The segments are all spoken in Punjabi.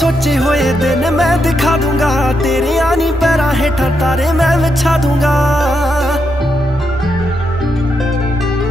ਸੋਚੇ ਹੋਏ ਦਿਨ ਮੈਂ ਦਿਖਾ ਦੂੰਗਾ। ਤੇਰੇ ਆਨੀ ਪੈਰਾਂ ਹੇਠਾਂ ਤਾਰੇ ਮੈਂ ਵਿਛਾ ਦੂੰਗਾ।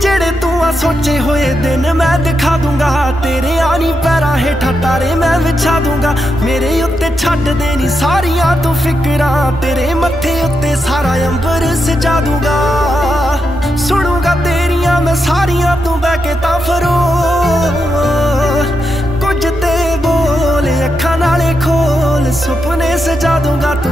ਜਿਹੜੇ ਤੂੰ ਆ ਸੋਚੇ ਹੋਏ ਦਿਨ ਮੈਂ ਦਿਖਾ ਦੂੰਗਾ। ਤੇਰੇ ਆਨੀ ਪੈਰਾਂ ਹੇਠਾਂ ਤਾਰੇ ਮੈਂ ਵਿਛਾ ਦੂੰਗਾ। ਮੇਰੇ ਉੱਤੇ ਛੱਡ ਦੇਣੀ ਸਾਰੀਆਂ ਤੂੰ ਫਿਕਰਾਂ। ਤੇਰੇ ਮੱਥੇ ਉੱਤੇ ਸਾਰਾ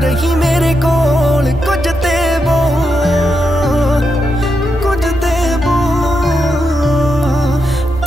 ਰਹੀ ਮੇਰੇ ਕੋਲ। ਕੁਝ ਤੇ ਬੋਲ, ਕੁਝ ਤੇ ਬੋਲ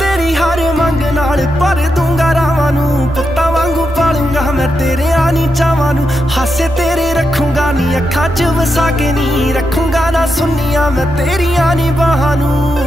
ਤੇਰੀ ਹਰ ਮੰਗ ਨਾਲ ਭਰ ਦੂੰਗਾ ਰਾਵਾਂ ਨੂੰ। ਪੁੱਤਾਂ ਵਾਂਗੂ ਪਾਲੂੰਗਾ ਮੈਂ ਤੇਰੇ ਆਨੀ ਚਾਵਾਂ ਨੂੰ। ਹਾਸੇ ਤੇਰੇ ਰੱਖੂੰਗਾ ਨੀ, ਅੱਖਾਂ 'ਚ ਵਸਾ ਕੇ ਨੀ ਰੱਖੂੰਗਾ ਨਾ ਸੁੰਨੀਆਂ ਮੈਂ ਤੇਰੀਆਂ ਨੀ ਬਾਹਾਂ ਨੂੰ।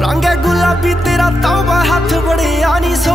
ਰੰਗ ਹੈ ਗੁਲਾਬੀ, ਤੇਰਾ ਤੌਬਾ ਹੱਥ ਬੜਿਆ ਨੀ ਸੋ।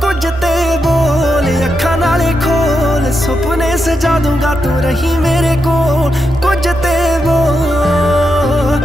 ਕੁਝ ਤੇ ਬੋਲ, ਅੱਖਾਂ ਨਾਲੇ ਖੋਲ, ਸੁਪਨੇ ਸਜਾ ਦੂੰਗਾ ਤੂੰ ਰਹੀ ਮੇਰੇ ਕੋਲ। ਕੁਝ ਤੇ ਬੋਲ,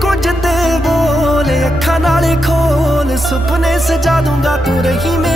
ਕੁਝ ਤੇ ਬੋਲ, ਅੱਖਾਂ ਨਾਲੇ ਖੋਲ, ਸੁਪਨੇ ਸਜਾ ਦੂੰਗਾ ਤੂੰ ਰਹੀ ਮੇਰੇ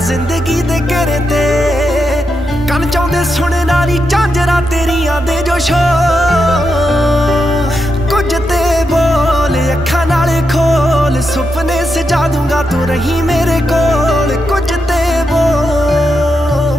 ਜ਼ਿੰਦਗੀ ਦੇ ਘੇਰੇ ਤੇ। ਕੰਨ ਚਾਉਂਦੇ ਸੁਣਨ ਨਾਲੀ ਝਾਂਜਰਾ ਤੇਰੀਆਂ ਦੇ ਜੋਸ਼ੋ। ਕੁਝ ਤੇ ਬੋਲ, ਅੱਖਾਂ ਨਾਲ ਖੋਲ, ਸੁਪਨੇ ਸਜਾ ਦੂੰਗਾ ਤੂੰ ਰਹੀ ਮੇਰੇ ਕੋਲ। ਕੁਝ ਤੇ ਬੋਲ,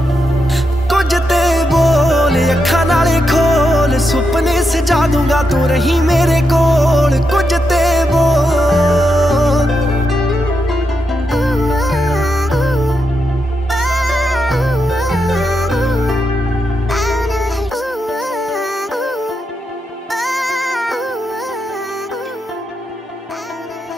ਕੁਝ ਤੇ ਬੋਲ, ਅੱਖਾਂ ਨਾਲ ਖੋਲ, ਸੁਪਨੇ ਸਜਾ ਦੂੰਗਾ ਤੂੰ ਰਹੀ